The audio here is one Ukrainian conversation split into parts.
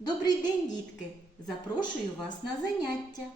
Добрий день, дітки! Запрошую вас на заняття.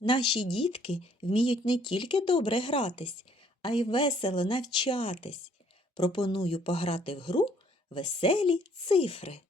Наші дітки вміють не тільки добре гратись, а й весело навчатись. Пропоную пограти в гру веселі цифри.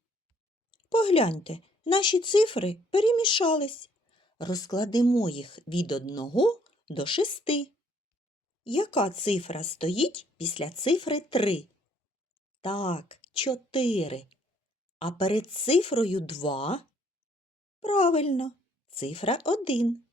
Погляньте, наші цифри перемішались. Розкладемо їх від одного до шести. Яка цифра стоїть після цифри три? Так, чотири. А перед цифрою два? Правильно, цифра один.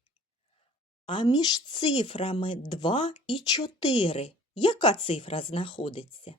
А між цифрами 2 і 4 яка цифра знаходиться?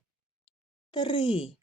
3.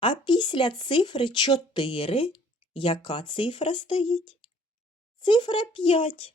А після цифри 4 яка цифра стоїть? Цифра 5.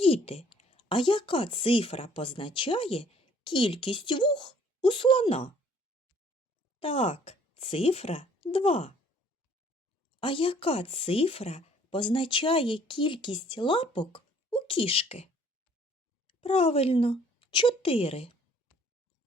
Діти, а яка цифра позначає кількість вух у слона? Так, цифра 2. А яка цифра позначає кількість лапок у кішки? Правильно, чотири.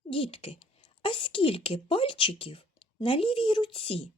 Дітки, а скільки пальчиків на лівій руці?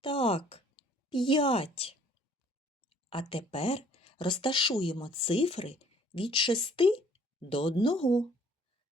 Так, п'ять. А тепер розташуємо цифри від шести до одного.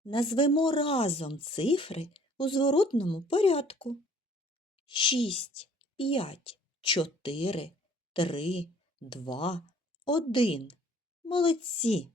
Назвемо разом цифри у зворотному порядку. Шість, п'ять, чотири, три, два, один. Молодці.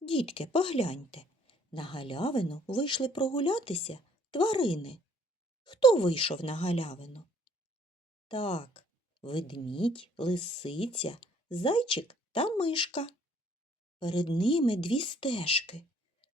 Дітки, погляньте. На галявину вийшли прогулятися тварини. Хто вийшов на галявину? Так, ведмідь, лисиця, зайчик та мишка. Перед ними дві стежки.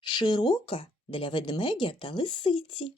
Широка для ведмедя та лисиці,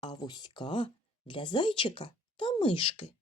а вузька для зайчика та мишки.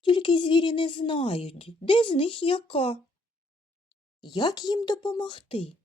Тільки звірі не знають, де з них яка. Як їм допомогти?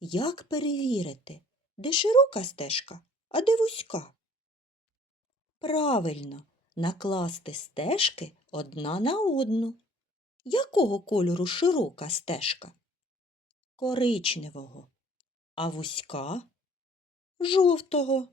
Як перевірити, де широка стежка, а де вузька? Правильно, накласти стежки одна на одну. Якого кольору широка стежка? Коричневого. А вузька? Жовтого.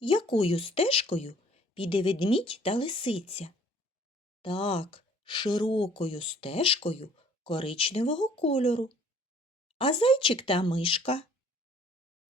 Якою стежкою піде ведмідь та лисиця? Так, широкою стежкою коричневого кольору. А зайчик та мишка?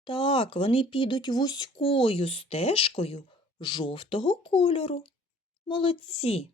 Так, вони підуть вузькою стежкою жовтого кольору. Молодці.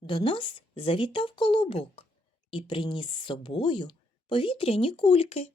До нас завітав колобок і приніс з собою повітряні кульки.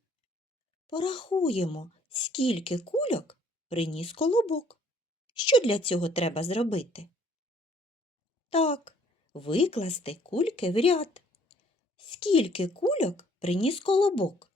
Порахуємо, скільки кульок приніс колобок. Що для цього треба зробити? Так, викласти кульки в ряд. Скільки кульок приніс колобок?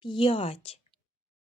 П'ять.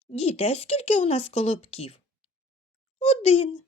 Діти, а скільки у нас колобків? Один.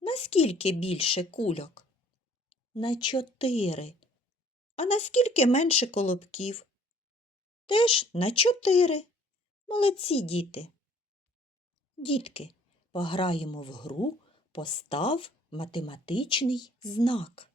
Наскільки більше кульок? На чотири. А наскільки менше колобків? Теж на чотири. Молодці діти. Дітки, пограємо в гру постав математичний знак.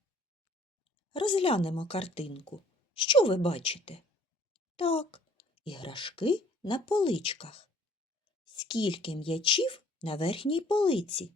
Розглянемо картинку. Що ви бачите? Так, іграшки на поличках. Скільки м'ячів на верхній полиці?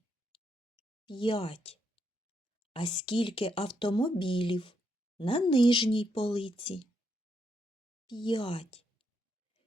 П'ять. А скільки автомобілів на нижній полиці? П'ять.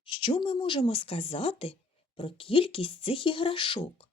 Що ми можемо сказати про кількість цих іграшок?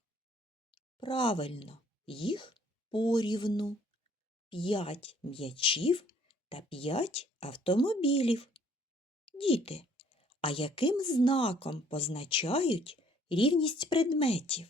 Правильно, їх порівну. П'ять м'ячів та п'ять автомобілів. Діти, а яким знаком позначають рівність предметів?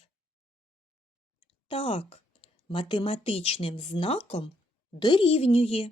Так, математичним знаком дорівнює.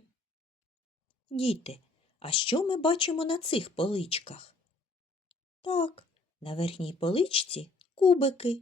Діти, а що ми бачимо на цих поличках? Так, на верхній поличці кубики.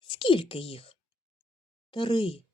Скільки їх? Три.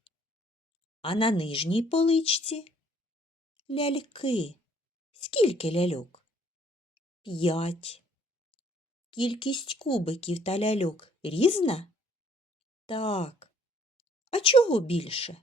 А на нижній поличці ляльки. Скільки ляльок? П'ять. Кількість кубиків та ляльок різна? Так. А чого більше?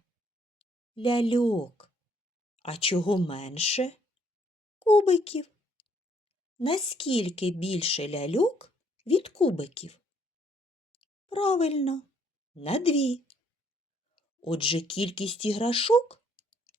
Ляльок. А чого менше? Кубиків. Наскільки більше ляльок від кубиків? Правильно, на дві. Отже, кількість іграшок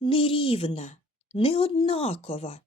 нерівна, неоднакова.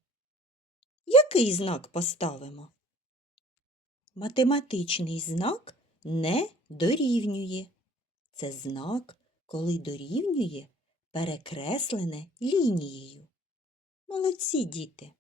Який знак поставимо? Математичний знак не дорівнює. Це знак, коли дорівнює перекреслене лінією. Молодці, діти.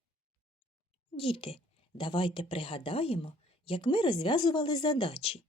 Діти, давайте пригадаємо, як ми розв'язували задачі.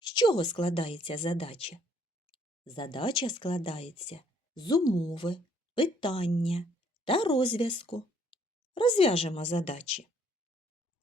З чого складається задача? Задача складається з умови, питання та розв'язку. Розв'яжемо задачі.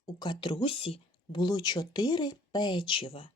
У катрусі було чотири печива.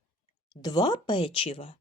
Два печива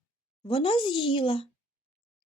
вона з'їла.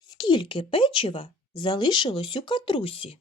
Скільки печива залишилось у катрусі?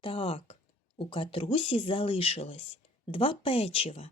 Так, у катрусі залишилось два печива.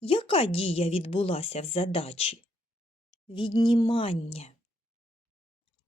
Яка дія відбулася в задачі? Віднімання.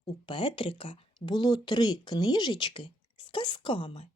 У Петрика було три книжечки з казками.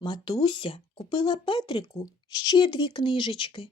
Матуся купила Петрику ще дві книжечки.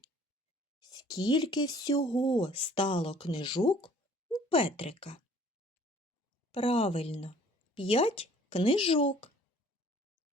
Скільки всього стало книжок у Петрика? Правильно, п'ять книжок.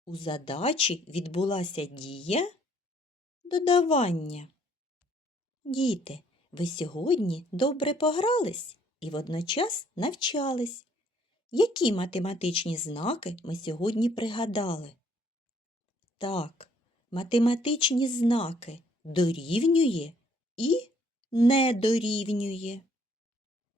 У задачі відбулася дія додавання. Діти, ви сьогодні добре погрались і водночас навчались. Які математичні знаки ми сьогодні пригадали? Так, математичні знаки дорівнює і не дорівнює.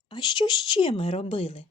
А що ще ми робили?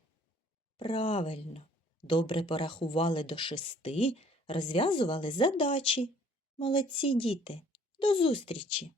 Правильно, добре порахували до шести, розв'язували задачі. Молодці діти, до зустрічі!